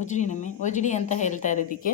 ಒಜಡಿ ನಮ್ಮಿ ಒಜಡಿ ಅಂತ ಹೇಳ್ತಾರೆ ಇದಕ್ಕೆ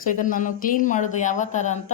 ಸೊ ಇದನ್ನು ನಾನು ಕ್ಲೀನ್ ಮಾಡೋದು ಯಾವ ಥರ ಅಂತ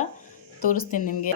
ತೋರಿಸ್ತೀನಿ ನಿಮಗೆ.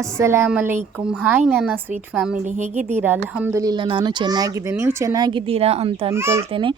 ಅಸ್ಸಲಾಮಲೈಕುಮ್ ಹಾಯ್ ನನ್ನ ಸ್ವೀಟ್ ಫ್ಯಾಮಿಲಿ ಹೇಗಿದ್ದೀರಾ? ಅಲ್ಹಮ್ದುಲಿಲ್ಲ, ನಾನು ಚೆನ್ನಾಗಿದ್ದೀನಿ. ನೀವು ಚೆನ್ನಾಗಿದ್ದೀರಾ ಅಂತ ಅಂದ್ಕೊಳ್ತೇನೆ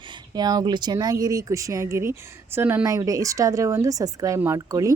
ಯಾವಾಗಲೂ ಚೆನ್ನಾಗಿರಿ, ಖುಷಿಯಾಗಿರಿ. ಸೊ ನನ್ನ ವಿಡಿಯೋ ಇಷ್ಟ ಆದರೆ ಒಂದು ಸಬ್ಸ್ಕ್ರೈಬ್ ಮಾಡ್ಕೊಳ್ಳಿ.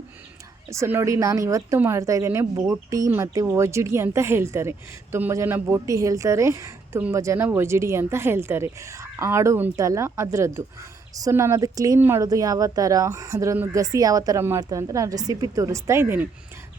ಸೊ ನೋಡಿ, ನಾನು ಇವತ್ತು ಮಾಡ್ತಾಯಿದ್ದೇನೆ ಬೋಟಿ ಮತ್ತು ಒಜಡಿ ಅಂತ ಹೇಳ್ತಾರೆ. ತುಂಬ ಜನ ಬೋಟಿ ಹೇಳ್ತಾರೆ. ತುಂಬ ಜನ ಒಜಿಡಿ ಅಂತ ಹೇಳ್ತಾರೆ. ಆಡು ಉಂಟಲ್ಲ ಅದರದ್ದು. ಸೊ ನಾನು ಅದು ಕ್ಲೀನ್ ಮಾಡೋದು ಯಾವ ಥರ ಅದರೊಂದು ಗಸಿ ಯಾವ ಥರ ಮಾಡ್ತಾರೆ ಅಂತ ನಾನು ರೆಸಿಪಿ ತೋರಿಸ್ತಾ ಇದ್ದೀನಿ.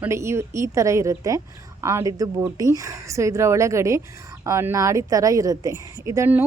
ನೋಡಿ, ಈ ಈ ಥರ ಇರುತ್ತೆ. ಆಡಿದ್ದು ಬೋಟಿ. ಸೊ ಇದರ ಒಳಗಡೆ ನಾಡಿ ಥರ ಇರುತ್ತೆ. ಇದನ್ನು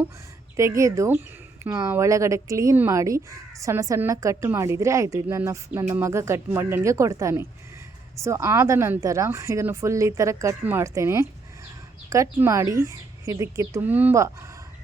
ತೆಗೆದು ಒಳಗಡೆ ಕ್ಲೀನ್ ಮಾಡಿ, ಸಣ್ಣ ಸಣ್ಣ ಕಟ್ ಮಾಡಿದರೆ ಆಯಿತು. ಇದು ನನ್ನ ನನ್ನ ಮಗ ಕಟ್ ಮಾಡಿ, ನನಗೆ ಕೊಡ್ತಾನೆ. ಸೊ ಆದ ನಂತರ ಇದನ್ನು ಫುಲ್ ಈ ಥರ ಕಟ್ ಮಾಡ್ತೇನೆ. ಕಟ್ ಮಾಡಿ ಇದಕ್ಕೆ ತುಂಬ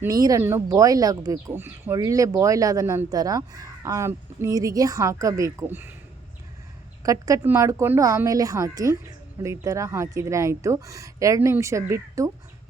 ನೀರನ್ನು ಬಾಯ್ಲ್ ಆಗಬೇಕು. ಒಳ್ಳೆ ಬಾಯ್ಲ್ ಆದ ನಂತರ ಆ ನೀರಿಗೆ ಹಾಕಬೇಕು. ಕಟ್ ಕಟ್ ಮಾಡಿಕೊಂಡು ಆಮೇಲೆ ಹಾಕಿ, ನೋಡಿ ಈ ಥರ ಹಾಕಿದರೆ ಆಯಿತು. ಎರಡು ನಿಮಿಷ ಬಿಟ್ಟು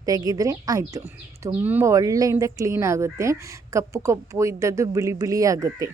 ತೆಗೆದರೆ ಆಯಿತು. ತುಂಬ ಒಳ್ಳೆಯಿಂದ ಕ್ಲೀನ್ ಆಗುತ್ತೆ. ಕಪ್ಪು ಕಪ್ಪು ಇದ್ದದ್ದು ಬಿಳಿ ಬಿಳಿ ಆಗುತ್ತೆ.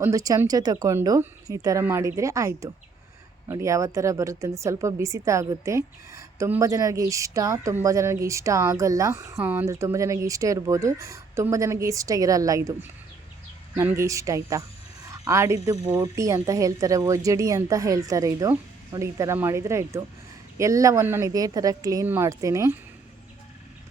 ಒಂದು ಚಮಚ ತಗೊಂಡು ಈ ಥರ ಮಾಡಿದರೆ ಆಯಿತು. ನೋಡಿ ಯಾವ ಥರ ಬರುತ್ತೆ ಅಂದರೆ ಸ್ವಲ್ಪ ಬಿಸಿತ ಆಗುತ್ತೆ. ತುಂಬ ಜನರಿಗೆ ಇಷ್ಟ, ತುಂಬ ಜನರಿಗೆ ಇಷ್ಟ ಆಗಲ್ಲ. ಅಂದರೆ ತುಂಬ ಜನರಿಗೆ ಇಷ್ಟ ಇರ್ಬೋದು. ತುಂಬ ಜನರಿಗೆ ಇಷ್ಟ ಇರಲ್ಲ ಇದು. ನನಗೆ ಇಷ್ಟ ಆಯಿತಾ? ಆಡಿದ್ದು ಬೋಟಿ ಅಂತ ಹೇಳ್ತಾರೆ ಒಜಡಿ ಅಂತ ಹೇಳ್ತಾರೆ ಇದು. ನೋಡಿ, ಈ ಥರ ಮಾಡಿದರೆ ಆಯಿತು. ಎಲ್ಲವನ್ನು ನಾನು ಇದೇ ಥರ ಕ್ಲೀನ್ ಮಾಡ್ತೀನಿ.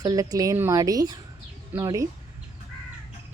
ಫುಲ್ ಕ್ಲೀನ್ ಮಾಡಿ, ನೋಡಿ.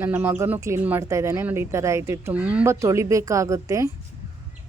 ನನ್ನ ಮಗನೂ ಕ್ಲೀನ್ ಮಾಡ್ತಾ ಇದ್ದಾನೆ. ನೋಡಿ, ಈ ಥರ ಆಯಿತು. ತುಂಬ ತೊಳಿಬೇಕಾಗುತ್ತೆ.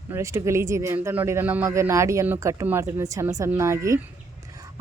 ನೋಡಿ ಎಷ್ಟು ಗಲೀಜಿದೆ ಅಂತ ನೋಡಿ ನನ್ನ ಮಗ ನಾಡಿಯನ್ನು ಕಟ್ ಮಾಡ್ತೀನಿ ಸಣ್ಣ ಸಣ್ಣಾಗಿ.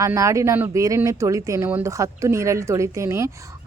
ಆ ನಾಡಿ ನಾನು ಬೇರೆನ್ನೇ ತೊಳಿತೇನೆ, ಒಂದು ಹತ್ತು ನೀರಲ್ಲಿ ತೊಳಿತೇನೆ.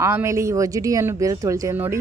ಆಮೇಲೆ ಈ ಒಜಡಿಯನ್ನು ಬೇರೆ ತೊಳಿತೇನೆ ನೋಡಿ,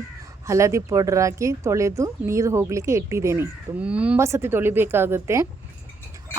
ಹಳದಿ ಪೌಡ್ರ್ ಹಾಕಿ ತೊಳೆದು ನೀರು ಹೋಗಲಿಕ್ಕೆ ಇಟ್ಟಿದ್ದೇನೆ. ತುಂಬ ಸತಿ ತೊಳಿಬೇಕಾಗುತ್ತೆ.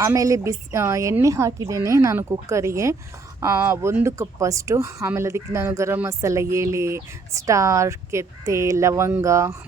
ಆಮೇಲೆ ಬಿಸಿ ಎಣ್ಣೆ ಹಾಕಿದ್ದೇನೆ ನಾನು ಕುಕ್ಕರಿಗೆ ಒಂದು ಕಪ್ಪಷ್ಟು ಆಮೇಲೆ ಅದಕ್ಕೆ ನಾನು ಗರಂ ಮಸಾಲ, ಎಲೆ, ಸ್ಟಾರ್, ಕೆತ್ತೆ, ಲವಂಗ,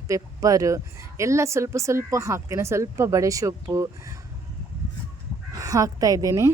ಪೆಪ್ಪರ್ ಎಲ್ಲ ಸ್ವಲ್ಪ ಸ್ವಲ್ಪ ಹಾಕ್ತೇನೆ. ಸ್ವಲ್ಪ ಬಡೆ ಸೊಪ್ಪು ಇದ್ದೀನಿ.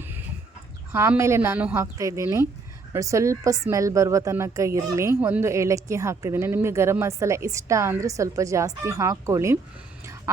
ಆಮೇಲೆ ನಾನು ಹಾಕ್ತಾ ಇದ್ದೀನಿ. ಸ್ವಲ್ಪ ಸ್ಮೆಲ್ ಬರುವ ತನಕ ಇರಲಿ. ಒಂದು ಏಲಕ್ಕಿ ಹಾಕ್ತಿದ್ದೀನಿ. ನಿಮಗೆ ಗರಂ ಮಸಾಲ ಇಷ್ಟ ಅಂದರೆ ಸ್ವಲ್ಪ ಜಾಸ್ತಿ ಹಾಕ್ಕೊಳ್ಳಿ.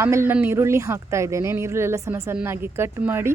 ಆಮೇಲೆ ನಾನು ಈರುಳ್ಳಿ ಹಾಕ್ತಾ ಇದ್ದೇನೆ. ನೀರುಳ್ಳಿ ಎಲ್ಲ ಸಣ್ಣ ಸಣ್ಣಾಗಿ ಕಟ್ ಮಾಡಿ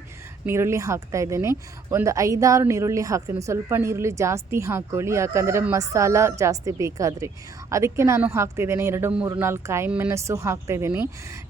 ನೀರುಳ್ಳಿ ಹಾಕ್ತಾ ಇದ್ದೇನೆ. ಒಂದು ಐದಾರು ನೀರುಳ್ಳಿ ಹಾಕ್ತೀನಿ. ಸ್ವಲ್ಪ ನೀರುಳ್ಳಿ ಜಾಸ್ತಿ ಹಾಕ್ಕೊಳ್ಳಿ ಯಾಕಂದರೆ ಮಸಾಲ ಜಾಸ್ತಿ ಬೇಕಾದರೆ. ಅದಕ್ಕೆ ನಾನು ಹಾಕ್ತಿದ್ದೇನೆ ಎರಡು, ಮೂರು, ನಾಲ್ಕು ಕಾಯಿ ಮೆಣಸು ಹಾಕ್ತಾಯಿದ್ದೀನಿ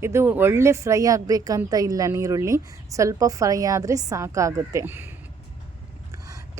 ಇದು ಒಳ್ಳೆ ಫ್ರೈ ಆಗಬೇಕಂತ ಇಲ್ಲ ನೀರುಳ್ಳಿ. ಸ್ವಲ್ಪ ಫ್ರೈ ಆದರೆ ಸಾಕಾಗುತ್ತೆ.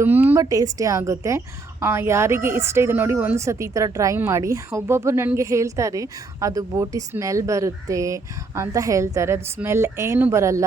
ತುಂಬ ಟೇಸ್ಟಿ ಆಗುತ್ತೆ. ಯಾರಿಗೆ ಇಷ್ಟ ಇದೆ ನೋಡಿ, ಒಂದು ಸತಿ ಈ ಥರ ಟ್ರೈ ಮಾಡಿ. ಒಬ್ಬೊಬ್ಬರು ನನಗೆ ಹೇಳ್ತಾರೆ, ಅದು ಬೋಟಿ ಸ್ಮೆಲ್ ಬರುತ್ತೆ ಅಂತ ಹೇಳ್ತಾರೆ. ಅದು ಸ್ಮೆಲ್ ಏನು ಬರಲ್ಲ.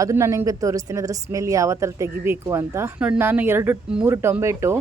ಅದು ನಾನು ನಿಮಗೆ ತೋರಿಸ್ತೀನಿ, ಅದರ ಸ್ಮೆಲ್ ಯಾವ ಥರ ತೆಗಿಬೇಕು ಅಂತ. ನೋಡಿ, ನಾನು ಎರಡು, ಮೂರು ಟೊಮೆಟೊ,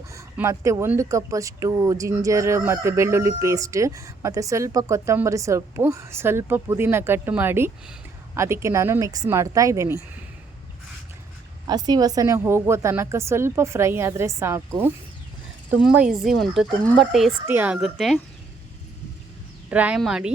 ಮತ್ತು ಒಂದು ಕಪ್ಪಷ್ಟು ಜಿಂಜರ್ ಮತ್ತು ಬೆಳ್ಳುಳ್ಳಿ ಪೇಸ್ಟ್ ಮತ್ತು ಸ್ವಲ್ಪ ಕೊತ್ತಂಬರಿ ಸೊಪ್ಪು, ಸ್ವಲ್ಪ ಪುದೀನ ಕಟ್ ಮಾಡಿ, ಅದಕ್ಕೆ ನಾನು ಮಿಕ್ಸ್ ಮಾಡ್ತಾ ಇದ್ದೀನಿ. ಹಸಿ ವಾಸನೆ ಹೋಗುವ ತನಕ ಸ್ವಲ್ಪ ಫ್ರೈ ಆದರೆ ಸಾಕು. ತುಂಬ ಈಸಿ ಉಂಟು, ತುಂಬ ಟೇಸ್ಟಿ ಆಗುತ್ತೆ. ಟ್ರೈ ಮಾಡಿ.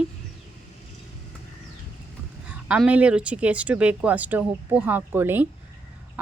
ಆಮೇಲೆ ರುಚಿಗೆ ಎಷ್ಟು ಬೇಕು ಅಷ್ಟು ಉಪ್ಪು ಹಾಕ್ಕೊಳ್ಳಿ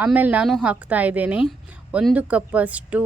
ಆಮೇಲೆ ನಾನು ಹಾಕ್ತಾ ಇದ್ದೇನೆ. ಒಂದು ಕಪ್ಪಷ್ಟು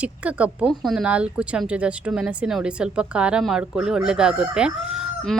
ಚಿಕ್ಕ ಕಪ್ಪು, ಒಂದು ನಾಲ್ಕು ಚಮಚದಷ್ಟು ಮೆಣಸಿನ ಹುಡಿ ಸ್ವಲ್ಪ ಖಾರ ಮಾಡ್ಕೊಳ್ಳಿ ಒಳ್ಳೆಯದಾಗುತ್ತೆ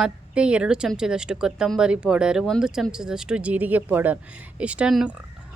ಮತ್ತು ಎರಡು ಚಮಚದಷ್ಟು ಕೊತ್ತಂಬರಿ ಪೌಡರ್, ಒಂದು ಚಮಚದಷ್ಟು ಜೀರಿಗೆ ಪೌಡರ್. ಇಷ್ಟನ್ನು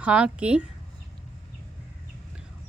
ಹಾಕಿ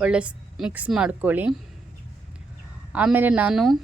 ಒಳ್ಳೆ ಮಿಕ್ಸ್ ಮಾಡ್ಕೊಳ್ಳಿ. ಆಮೇಲೆ ನಾನು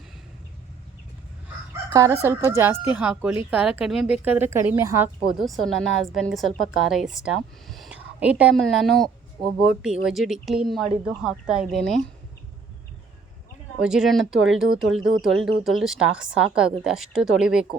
ಖಾರ ಸ್ವಲ್ಪ ಜಾಸ್ತಿ ಹಾಕೊಳ್ಳಿ. ಖಾರ ಕಡಿಮೆ ಬೇಕಾದರೆ ಕಡಿಮೆ ಹಾಕ್ಬೋದು. ಸೊ, ನನ್ನ ಹಸ್ಬೆಂಡ್ಗೆ ಸ್ವಲ್ಪ ಖಾರ ಇಷ್ಟ. ಈ ಟೈಮಲ್ಲಿ ನಾನು ಬೋಟಿ, ವಜಡಿ ಕ್ಲೀನ್ ಮಾಡಿದ್ದು ಹಾಕ್ತಾ ಇದ್ದೇನೆ. ವಜಡಿಯನ್ನು ತೊಳೆದು ತೊಳೆದು ತೊಳೆದು ತೊಳೆದು ಸ್ಟಾಕ್ ಸಾಕಾಗುತ್ತೆ. ಅಷ್ಟು ತೊಳಿಬೇಕು.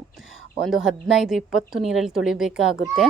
ಒಂದು ಹದಿನೈದು ಇಪ್ಪತ್ತು ನೀರಲ್ಲಿ ತೊಳಿಬೇಕಾಗುತ್ತೆ.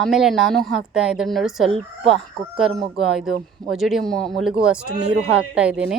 ಆಮೇಲೆ ನಾನು ಹಾಕ್ತಾ ಇದ್ದೀನಿ ನೋಡಿ, ಸ್ವಲ್ಪ ಕುಕ್ಕರ್ ಮುಗ, ಇದು ಒಜಡಿ ಮುಳುಗುವಷ್ಟು ನೀರು ಹಾಕ್ತಾ ಇದ್ದೇನೆ.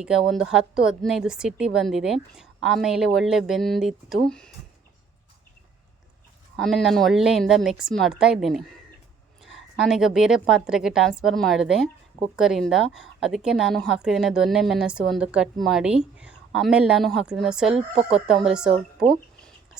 ಈಗ ಒಂದು ಹತ್ತು, ಹದಿನೈದು ಸಿಟಿ ಬಂದಿದೆ. ಆಮೇಲೆ ಒಳ್ಳೆ ಬೆಂದಿತ್ತು. ಆಮೇಲೆ ನಾನು ಒಳ್ಳೆಯಿಂದ ಮಿಕ್ಸ್ ಮಾಡ್ತಾ ಇದ್ದೀನಿ. ನಾನೀಗ ಬೇರೆ ಪಾತ್ರೆಗೆ ಟ್ರಾನ್ಸ್ಫರ್ ಮಾಡಿದೆ. ಕುಕ್ಕರಿಂದ. ಅದಕ್ಕೆ ನಾನು ಹಾಕ್ತಿದ್ದೀನಿ ದೊನ್ನೆ ಮೆಣಸು ಒಂದು ಕಟ್ ಮಾಡಿ. ಆಮೇಲೆ ನಾನು ಹಾಕ್ತಿದ್ದೀನಿ ಸ್ವಲ್ಪ ಕೊತ್ತಂಬರಿ ಸೊಪ್ಪು,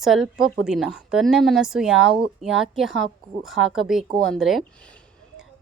ಸ್ವಲ್ಪ ಪುದೀನ. ದೊನ್ನೆ ಮೆಣಸು ಯಾವ, ಯಾಕೆ ಹಾಕು, ಹಾಕಬೇಕು ಅಂದರೆ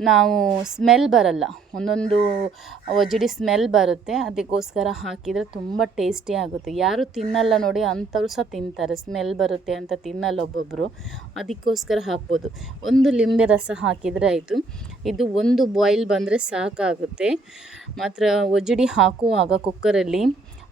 ನಾವು ಸ್ಮೆಲ್ ಬರಲ್ಲ. ಒಂದೊಂದು ಒಜಡಿ ಸ್ಮೆಲ್ ಬರುತ್ತೆ. ಅದಕ್ಕೋಸ್ಕರ ಹಾಕಿದರೆ ತುಂಬ ಟೇಸ್ಟಿ ಆಗುತ್ತೆ. ಯಾರು ತಿನ್ನಲ್ಲ ನೋಡಿ ಅಂಥವ್ರು ಸಹ ತಿಂತಾರೆ. ಸ್ಮೆಲ್ ಬರುತ್ತೆ ಅಂತ ತಿನ್ನಲ್ಲ ಒಬ್ಬೊಬ್ಬರು ಅದಕ್ಕೋಸ್ಕರ ಹಾಕ್ಬೋದು. ಒಂದು ಲಿಂಬೆ ರಸ ಹಾಕಿದರೆ ಆಯಿತು. ಇದು ಒಂದು ಬಾಯ್ಲ್ ಬಂದರೆ ಸಾಕಾಗುತ್ತೆ. ಮಾತ್ರ ಒಜಡಿ ಹಾಕುವಾಗ ಕುಕ್ಕರಲ್ಲಿ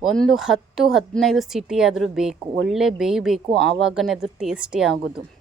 ಒಂದು ಹತ್ತು ಹದಿನೈದು ಸಿಟಿ ಆದರೂ ಬೇಕು. ಒಳ್ಳೆ ಬೇಯಬೇಕು ಆವಾಗನೇ ಅದು ಟೇಸ್ಟಿ ಆಗೋದು.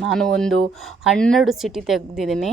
ನಾನು ಒಂದು ಹನ್ನೆರಡು ಸಿಟಿ ತೆಗೆದಿದ್ದೀನಿ.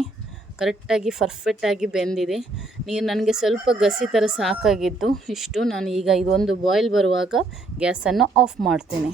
ಕರೆಕ್ಟಾಗಿ, ಪರ್ಫೆಕ್ಟಾಗಿ ಬೆಂದಿದೆ. ನೀರು ನನಗೆ ಸ್ವಲ್ಪ ಗಸಿ ಥರ ಸಾಕಾಗಿತ್ತು. ಇಷ್ಟು ನಾನು ಈಗ ಇದೊಂದು ಬಾಯ್ಲ್ ಬರುವಾಗ ಗ್ಯಾಸನ್ನು ಆಫ್ ಮಾಡ್ತೀನಿ.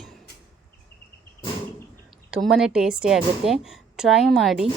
ತುಂಬಾ ಟೇಸ್ಟಿ ಆಗುತ್ತೆ. ಟ್ರೈ ಮಾಡಿ.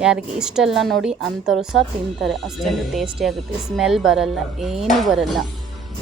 ಯಾರಿಗೆ ಇಷ್ಟೆಲ್ಲ ನೋಡಿ ಅಂಥವ್ರು ಸಹ ತಿಂತಾರೆ. ಅಷ್ಟೊಂದು ಟೇಸ್ಟಿ ಆಗುತ್ತೆ. ಸ್ಮೆಲ್ ಬರಲ್ಲ. ಏನೂ ಬರಲ್ಲ.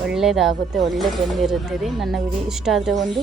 ಒಳ್ಳೆಯದಾಗುತ್ತೆ ಒಳ್ಳೆ ಬಂದಿರುತ್ತದೆ ನನ್ನ ವಿಡಿಯೋ ಇಷ್ಟ ಆದರೆ ಒಂದು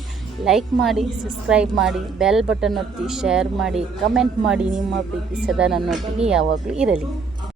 ಲೈಕ್ ಮಾಡಿ ಸಬ್ಸ್ಕ್ರೈಬ್ ಮಾಡಿ ಬೆಲ್ ಬಟನ್ ಒತ್ತಿ ಶೇರ್ ಮಾಡಿ ಕಮೆಂಟ್ ಮಾಡಿ ನಿಮ್ಮ ಪ್ರೀತಿ ಸದಾ ನನ್ನೊಟ್ಟಿಗೆ ಯಾವಾಗಲೂ ಇರಲಿ.